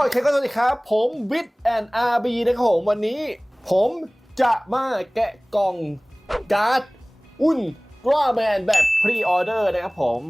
โอเคก็สวัสดีครับ ผมวิทแอนอาร์บีนะครับผมวันนี้ ผมจะมาแกะกล่องการ์ดอุ่นกราแมนแบบพรีออเดอร์นะครับผม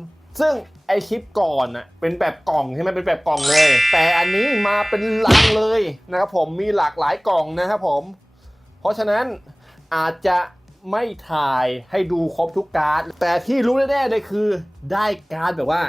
ซึ่งไอคลิปก่อนน่ะเป็นแบบกล่องใช่ไหมเป็นแบบกล่องเลย แต่อันนี้มาเป็นลังเลยนะครับผมมีหลากหลายกล่องนะครับผม เพราะฉะนั้นอาจจะไม่ถ่ายให้ดูครบทุกการ์ด แต่ที่รู้แน่ๆเลยคือได้การ์ดแบบว่า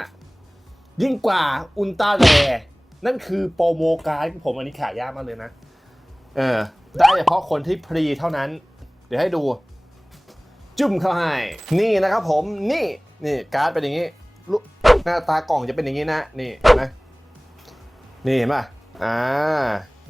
ยิ่งกว่าอุลตร้าแร นั่นคือโปรโมการ์ดผมอันนี้ขายยากมากเลยนะ เออ ได้เฉพาะคนที่พรีเท่านั้น เดี๋ยวให้ดู จุ่มเข้าให้ นี่นะครับผม นี่ นี่การ์ดเป็นอย่างนี้หน้าตากล่องจะเป็นอย่างนี้นะ นี่เห็นไหมนี่เห็นป่ะอ่า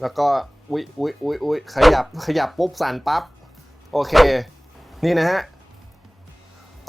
แล้วก็ อุ๊ยอุ๊ยอุ๊ยอุ๊ยขยับ ขยับปุ๊บสั่นปั๊บ โอเค นี่นะฮะ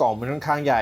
กล่องมันค่อนข้างใหญ่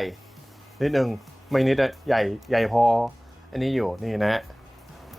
นิดนึง ไม่นิดอะใหญ่ ใหญ่พอ อันนี้อยู่ นี่นะฮะ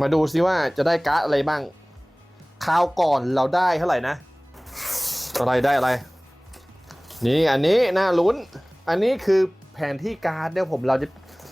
มาดูซิว่าจะได้การ์ดอะไรบ้างคราวก่อนเราได้เท่าไหร่นะ อะไรได้อะไร นี่อันนี้น่าลุ้น อันนี้คือแผนที่การ์ดเนี่ยผมเราจะ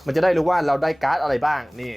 มันจะได้รู้ว่าเราได้การ์ดอะไรบ้างนี่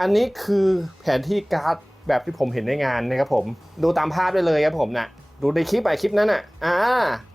อันนี้คือแผนที่การ์ดแบบที่ผมเห็นในงานนะครับผมดูตามภาพได้เลยครับผมนะ่ะดูในคลิปไปคลิปนั้นน่ะอ่า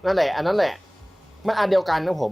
นั่นแหละ อันนั้นแหละ มันอันเดียวกันนะผม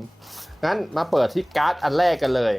งั้นมาเปิดที่การ์ดอันแรกกันเลย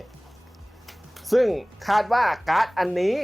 ซึ่งคาดว่าการ์ดอันนี้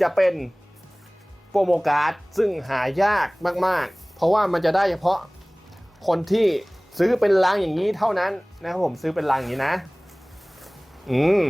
จะเป็นโปรโมการ์ดซึ่งหายากมากๆ เพราะว่ามันจะได้เฉพาะคนที่ซื้อเป็นลังอย่างนี้เท่านั้นนะครับผมซื้อเป็นลังอย่างนี้นะ อืม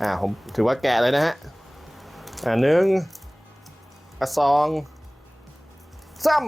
อ่าผมถือว่าแกะเลยนะฮะ อ่าหนึ่งอะสองซ้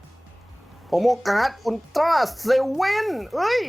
ำโปรโมการ์ดอุลตร้าเซเว่นเอ้ย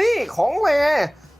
นี่ของแร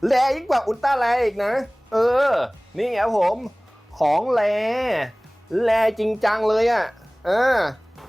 แรยิ่งกว่าอุลตร้าแรอีกนะ เออ นี่ครับผม ของแรแรจริงจังเลยอะ่ะอ่า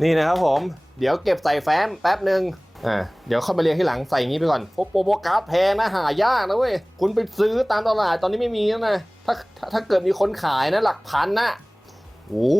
นี่นะครับผม เดี๋ยวเก็บใส่แฟ้มแป๊บหนึ่งอ่าเดี๋ยวเข้ามาเรียงที่หลังใส่อย่างนี้ไปก่อนโปโปโปการ์ดแพงนะหายากนะเว้ย คุณไปซื้อตามตลาดตอนนี้ไม่มีแล้วนะ ถ้าถ้าถ้าเกิดมีคนขายนะหลักพันนะโอ้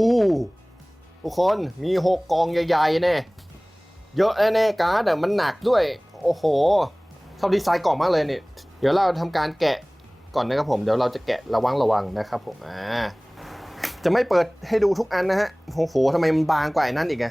ทุกคนมีหกกองใหญ่ๆแน่เยอะแน่การ์ดมันหนักด้วย โอ้โหชอบดีไซน์กล่องมากเลยเนี่ยเดี๋ยวเราทำการแกะ ก่อนนะครับผมเดี๋ยวเราจะแกะระวังระวังนะครับผมอ่าจะไม่เปิดให้ดูทุกอันนะฮะโอ้โหทำไมมันบางกว่านั้นอีกไง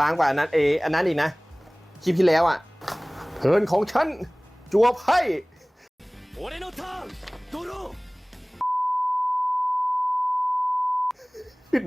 บางกว่านั้นเออันนั้นอีกนะคลิปที่แล้วอะเทินของฉันจัวไพ่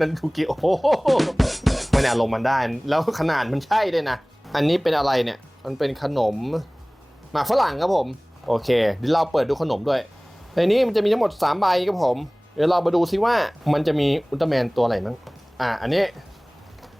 นันทูกิโอมันอารมณ์มันได้ แล้วขนาดมันใช่ด้วยนะ อันนี้เป็นอะไรเนี่ย มันเป็นขนมหมาฝรั่งครับผม โอเคเดี๋ยวเราเปิดดูขนมด้วย ในนี้มันจะมีทั้งหมด3ใบครับผม เดี๋ยวเรามาดูซิว่ามันจะมีอุลตร้าแมนตัวอะไรมั้ง อ่า อันนี้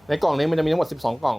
ในกล่องนี้มันจะมีทั้งหมด 12 กล่อง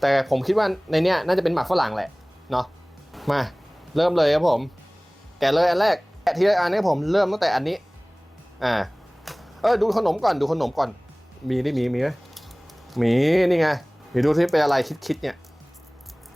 แต่ผมคิดว่าในเนี้ยน่าจะเป็นหมากฝรั่งแหละ เนาะ มา เริ่มเลยครับผม แกะเลยอันแรก แกะทีละอันนะครับผมเริ่มตั้งแต่อันนี้ อ่า เออดูขนมก่อน ดูขนมก่อน มีได้มีมีไหมมีนี่ไงมีดูที่เป็นอะไรคิดๆเนี่ย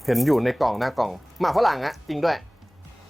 เห็นอยู่ในกล่องหน้ากล่องหมากฝรั่งอะจริงด้วย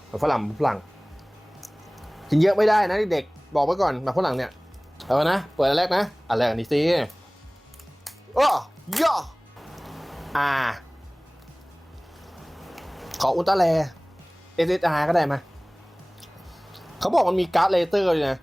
หมากฝรั่งฝรั่ง กินเยอะไม่ได้นะเด็กๆบอกไว้ก่อนมากฝรั่งเนี่ยเอานะเปิดอันแรกนะอันแรกอันนี้สิอ้อย่ออ่า ขออุลตร้าแรเอสเอสอาร์ก็ได้มาเขาบอกมันมีการ์ดเลเซอร์เลยนะ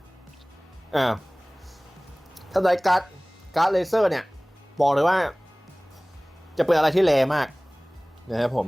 อ่าถ้าได้การ์ดการ์ดเลเซอร์เนี่ย บอกเลยว่า จะเป็นอะไรที่แรงมากนะครับผม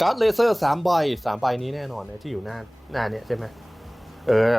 การ์ดเลเซอร์สามใบสามใบนี้แน่นอนนะที่อยู่หน้าหน้าเนี่ยใช่ไหมเออ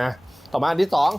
อะต่อมาอันที่สอง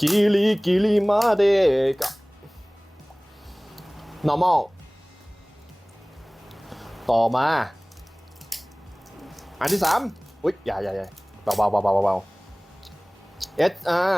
กิริกิริมาเดกะ normal ต่อมา อันที่สามอุ๊ยอย่าอย่าอย่าเบาเบาเบาเบาเบา SR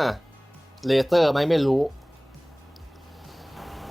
เลเซอร์ไหมไม่รู้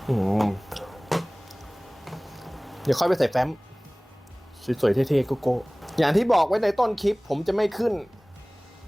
อืม เดี๋ยวค่อยไปใส่แฟ้ม สวยๆเท่ๆโกโก้อย่างที่บอกไว้ในต้นคลิปผมจะไม่ขึ้น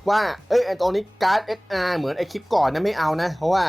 ว่า เอ้ยไอตัวนี้การ์ด SR เหมือนไอคลิปก่อนนะไม่เอานะ เพราะว่า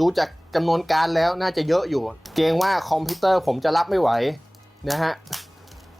ดูจากจำนวนการดแล้วน่าจะเยอะอยู่ เกรงว่าคอมพิวเตอร์ผมจะรับไม่ไหวนะฮะ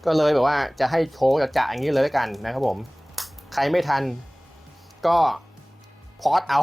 ก็เลยแบบว่าจะให้โชว์จะอย่างนี้เลยแล้วกันนะครับผม ใครไม่ทัน ก็พอดเอา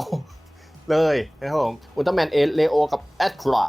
เลยนะครับผมอุลตร้าแมนเอเลโอกับแอดครา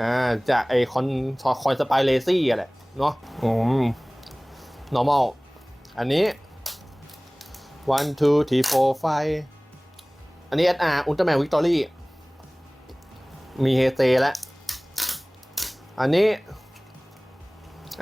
อ่าจากไอคอนคอนสไปเลซี่อะแหละเนาะอืม normal อันนี้ one two three four five อันนี้ SR Ultraman Victory มีเฮเซแล้ว อันนี้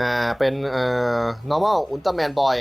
อ่า เป็นเอ่อ normal Ultraman Boy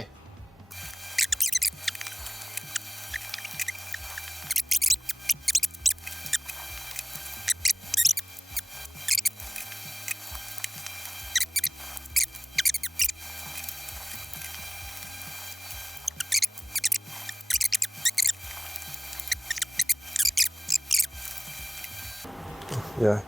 เดี๋ยว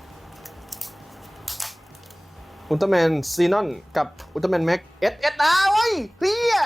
อุลตร้าแมนซีนอนกับอุลตร้าแมนแม็กเอสเอสอาร์เว้ยเฮีย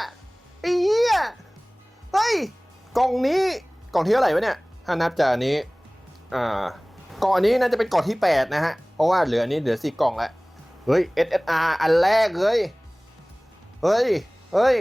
ไอ้เฮียเฮ้ย กล่องนี้กล่องที่เท่าไหร่วะเนี่ยถ้านับจากอันนี้อ่ากล่องอันนี้น่าจะเป็นกล่องที่ 8 นะฮะ เพราะว่าเหลืออันนี้เหลือสี่กล่องแล้วเฮ้ย SSR อันแรกเฮ้ยเฮ้ย เฮ้ย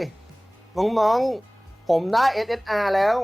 น้องๆ ผมได้ SSR แล้ว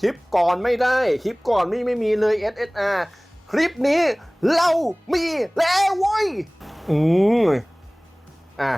คลิปก่อนไม่ได้ คลิปก่อนไม่ไม่มีเลย SSR คลิปนี้ เรามีแล้วเว้ย อืมอะ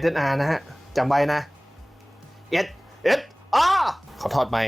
SSR นะฮะจำไว้นะ S S R ขอทอดไหม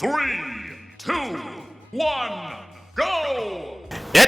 Three, two, one, go!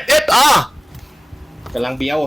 S S R กำลังเบียว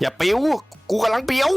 อย่าปิ้ว กูกำลังเบียว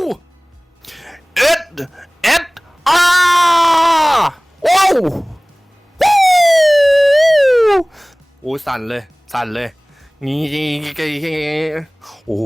S S R ว้าววู้ โอ้สั่นเลย สั่นเลยงี้โอ้โห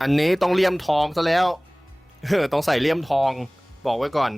อันนี้ต้องเลี่ยมทองซะแล้วเออต้องใส่เลี่ยมทองบอกไว้ก่อน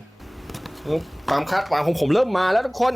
ความคาดหวังของผมเริ่มมาแล้วทุกคน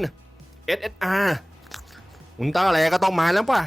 SSR อุลตร้าอะไรก็ต้องมาแล้วป่ะ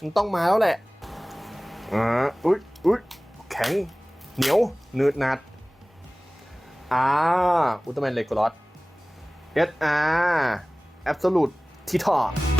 มันต้องมาแล้วแหละอ่าอุ้ยอุ้ยแข็ง เหนียวหนืดหนัดอ่าอุลตร้าแมนเลโกรอส SR Absolute ที่ทอเ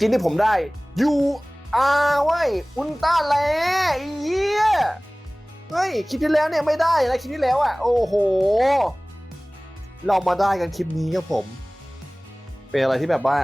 กี้นี่ผมได้ U R เว้ยอุลตร้าแลไอ้เหี้ยเฮ้ยคลิปที่แล้วเนี่ยไม่ได้นะคลิปที่แล้วอะโอ้โห เรามาได้กันคลิปนี้ครับผม เป็นอะไรที่แบบว่า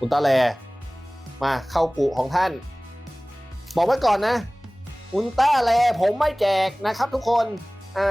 อุลตร้าแลมาเข้ากุของท่าน บอกไว้ก่อนนะ อุลตร้าแลผมไม่แจกนะครับทุกคน อ่า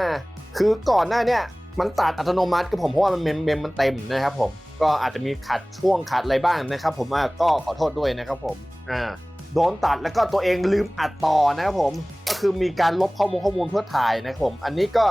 คือก่อนหน้าเนี่ยมันตัดอัตโนมัติกับผมเพราะว่ามันเมมเมมมันเต็มนะครับผมก็อาจจะมีขัดช่วงขัดอะไรบ้างนะครับผมก็ขอโทษด้วยนะครับผมอ่าโดนตัดแล้วก็ตัวเองลืมอัดต่อนะครับผมก็คือมีการลบข้อมูลข้อมูลเพื่อถ่ายนะครับผมอันนี้ก็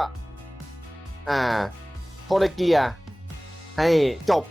อ่าโทรเกียร์ให้จบ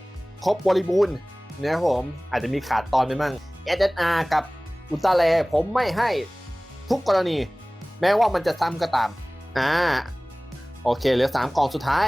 ครบบริบูรณ์นะครับผมอาจจะมีขาดตอนไปมั่ง SSR กับอุลตร้าแลผมไม่ให้ทุกกรณี แม้ว่ามันจะซ้ำก็ตามอ่า โอเค เหลือ 3 กล่องสุดท้าย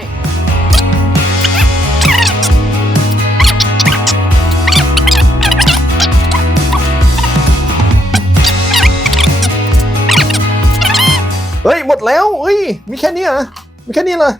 เฮ้ย หมดแล้วเฮ้ย มีแค่นี้เหรอมีแค่นี้เลย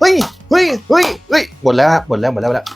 เฮ้ยเฮ้ยเฮ้ยเฮ้ยหมดแล้วครับหมดแล้วหมดแล้วหมดแล้ว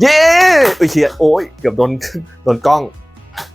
เย้เอ้ยเชียโอ้ยเกือบโดนโดนกล้อง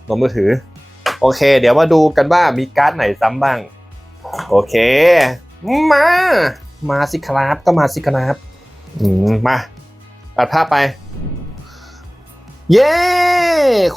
โดนมือถือ โอเค เดี๋ยวมาดูกันว่ามีการ์ดไหนซ้ำบ้าง โอเค มา มาสิครับก็มาสิครับอืมมาตัดภาพไป เย้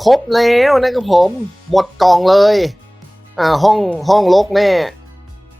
ครบแล้วนะครับผม หมดกล่องเลย อ่าห้องห้องลกแน่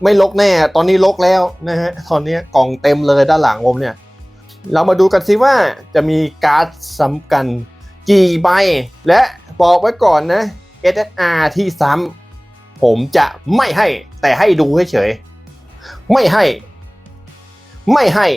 ไม่ลกแน่ ตอนนี้ลกแล้วนะฮะตอนนี้กล่องเต็มเลยด้านหลังผมเนี่ย เรามาดูกันสิว่าจะมีการ์ดซ้ำกันกี่ใบ และบอกไว้ก่อนนะ SSR ที่ซ้ำผมจะไม่ให้แต่ให้ดูเฉยๆ ไม่ให้ ไม่ให้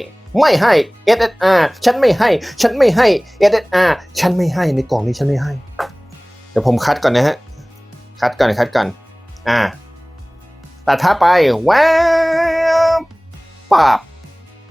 ไม่ให้ SSR ฉันไม่ให้ ฉันไม่ให้ SSR ฉันไม่ให้ในกล่องนี้ฉันไม่ให้ เดี๋ยวผมคัดก่อนนะฮะ คัดก่อนคัดก่อน อ่าตัดท่าไปแวบปาบ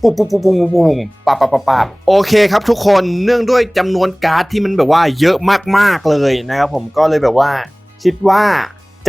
ปุ๊บปุ๊บปุ๊บปุ๊บปุ๊บปุ๊บปับปับปับปับโอเคครับทุกคนเนื่องด้วยจำนวนการ์ดที่มันแบบว่าเยอะมากๆเลยนะครับผมก็เลยแบบว่า คิดว่า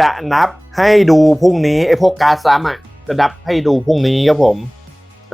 จะนับให้ดูพรุ่งนี้ไอ้พวกการ์ดซ้ำอะ จะนับให้ดูพรุ่งนี้ครับผม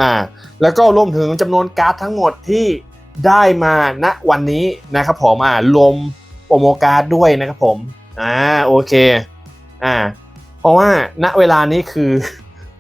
อ่าแล้วก็รวมถึงจำนวนการ์ดทั้งหมดที่ได้มาณวันนี้นะครับผมอ่ารวมโปรโมการ์ดด้วยนะครับผมอ่าโอเคอ่าเพราะว่าณเวลานี้คือ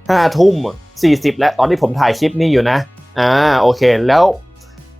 ห้าทุ่มสี่สิบแล้วตอนที่ผมถ่ายคลิปนี้อยู่นะอ่าโอเคแล้ว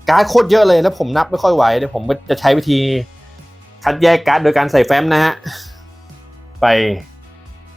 การ์ดโคตรเยอะเลยแล้วผมนับไม่ค่อยไหวเดี๋ยวผมจะใช้วิธีคัดแยกการ์ดโดยการใส่แฟ้มนะฮะไป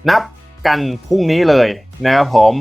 นับ กันพรุ่งนี้เลยนะครับผม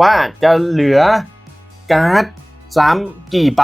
ว่าจะเหลือการ์ดซ้ำกี่ใบ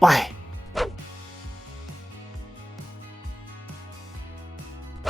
ไป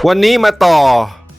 วันนี้มาต่อ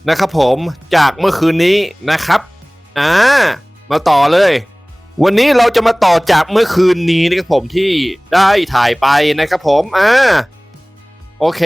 นะครับผมจากเมื่อคืนนี้นะครับอ่ามาต่อเลย วันนี้เราจะมาต่อจากเมื่อคืนนี้นะครับผมที่ได้ถ่ายไปนะครับผมอ่าโอเค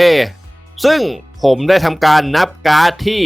ซึ่งผมได้ทำการนับการ์ดที่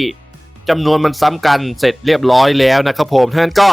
จำนวนมันซ้ำกันเสร็จเรียบร้อยแล้วนะครับผมท่านก็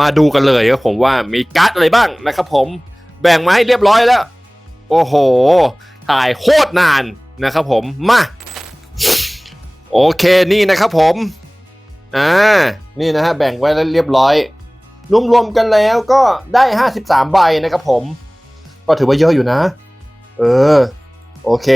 มาดูกันเลยครับผมว่ามีการ์ดอะไรบ้างนะครับผมแบ่งมาให้เรียบร้อยแล้ว โอ้โห ถ่ายโคตรนานนะครับผมมาโอเคนี่นะครับผมอ่านี่นะฮะแบ่งไว้แล้วเรียบร้อยรวมๆกันแล้วก็ได้ 53 ใบนะครับผม ก็ถือว่าเยอะอยู่นะ เออ โอเค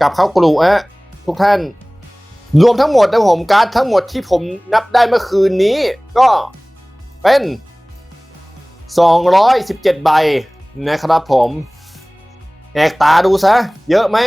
กลับเข้ากลุ่อะทุกท่าน รวมทั้งหมดนะผมการ์ดทั้งหมดที่ผมนับได้เมื่อคืนนี้ก็เป็น 217 ใบนะครับผมแหกตาดูซะ เยอะไหม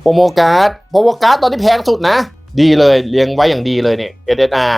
โปรโมการ์ดโปรโมการ์ดตอนนี้แพงสุดนะ ดีเลยเรียงไว้อย่างดีเลยเนี่ย SSR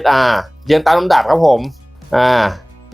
SR เรียงตามลำดับครับผมอ่า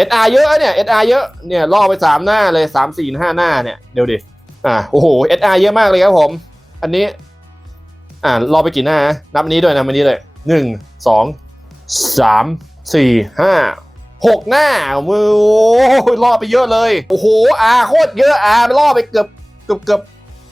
SR เยอะเนี่ย SR เยอะเนี่ยล่อไป 3 หน้าเลย 3 4 5 หน้าเนี่ยเดี๋ยวดิอ่าโอ้โห SR เยอะมากเลยครับผม อันนี้ อ่ารอไปกี่หน้า นับอันนี้ด้วยนะอันนี้เลยหนึ่งสองสามสี่ห้าหกหน้ามือโอ้ยล่อไปเยอะเลย โอ้โหอาโคตรเยอะอาล่อไปเกือบเกือบเกือบ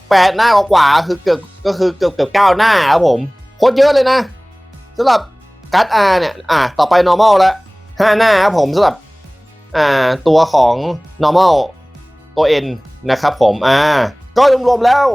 แปดหน้ากว่าคือเกือบก็คือเกือบเกือบเก้าหน้าครับผมโคตรเยอะเลยนะสำหรับการ์ดอาเนี่ยอ่าต่อไป normal แล้วห้าหน้าครับผมสำหรับอ่าตัวของ normal ตัว N นะครับผมอ่าก็รวมๆแล้ว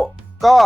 ก็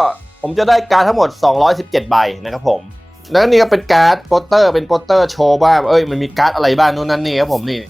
ผมจะได้การ์ดทั้งหมด 217 ใบนะครับผม แล้วนี่ก็เป็นการ์ดโปสเตอร์เป็นโปสเตอร์โชว์ว่างเอ้ยมันมีการ์ดอะไรบ้างนู่นนั่นนี่ครับผมนี่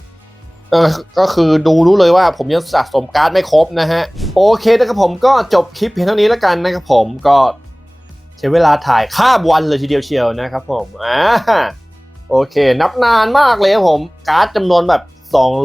เออก็คือดูรู้เลยว่าผมยังสะสมการ์ดไม่ครบนะฮะ โอเคนะครับผมก็จบคลิปเพียงเท่านี้แล้วกันนะครับผมก็ใช้เวลาถ่ายข้ามวันเลยทีเดียวเชียวนะครับผมอ่าโอเค นับนานมากเลยครับผมการ์ดจำนวนแบบ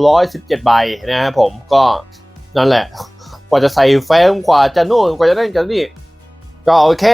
217 ใบนะครับผมก็นั่นแหละ กว่าจะใส่แฟ้มกว่าจะนู่นกว่าจะนั่นจะนี่ ก็โอเค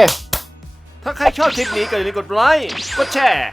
ถ้าใครชอบคลิปนี้ก็อย่าลืมกดไลค์ กดแชร์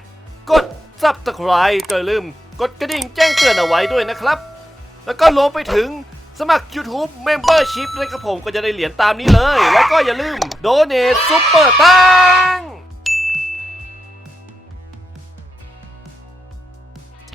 กด subscribe ก็อย่าลืม กดกระดิ่งแจ้งเตือนเอาไว้ด้วยนะครับ แล้วก็รวมไปถึงสมัคร YouTube Membership เลยครับผมก็จะได้เหรียญตามนี้เลย แล้วก็อย่าลืม Donate Super ตัง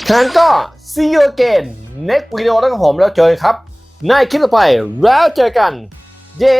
ฉะนั้นก็ see you again next video แล้วกับผมแล้วเจอกันครับ ในคลิปต่อไปแล้วเจอกัน เย้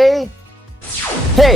เฮ้